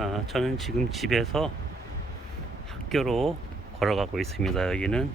아, 저는 지금 집에서 학교로 걸어가고 있습니다. 여기는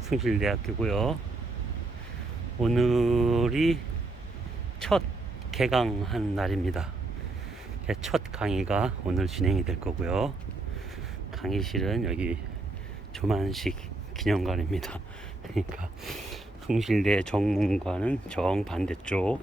숭실대학교고요. 오늘이 첫 개강한 날입니다. 첫 강의가 오늘 진행이 될 거고요. 강의실은 여기 조만식 기념관입니다. 그러니까 숭실대 정문관은 정반대쪽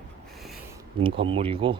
인 건물이고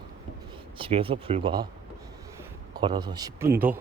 집에서 불과 걸어서 10분도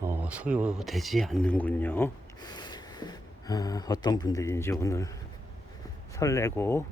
어, 소요되지 않는군요. 아, 어떤 분들인지 오늘 설레고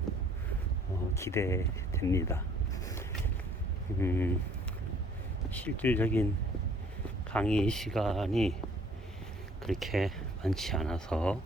어, 기대됩니다. 음, 실질적인 강의 시간이 그렇게 많지 않아서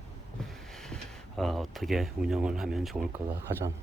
어, 어떻게 운영을 하면 좋을까가 가장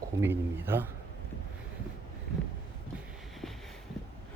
고민입니다.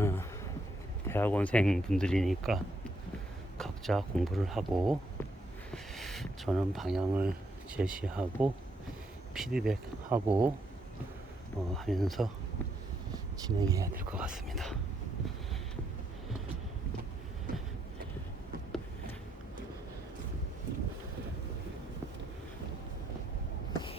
어, 대학원생 분들이니까 각자 공부를 하고 저는 방향을 제시하고 피드백하고 어, 하면서 진행해야 될 것 같습니다.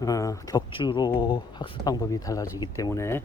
아, 격주로 학습 방법이 달라지기 때문에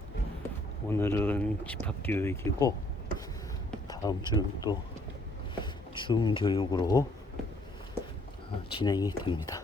오늘은 집합교육이고 다음 주는 또 중교육으로 어, 진행이 됩니다.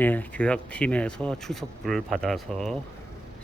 예, 교약팀에서 출석부를 받아서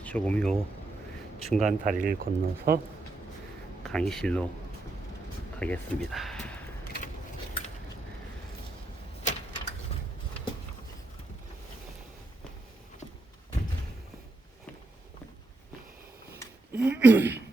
조금 요 중간 다리를 건너서 강의실로 가겠습니다. Mm-hmm.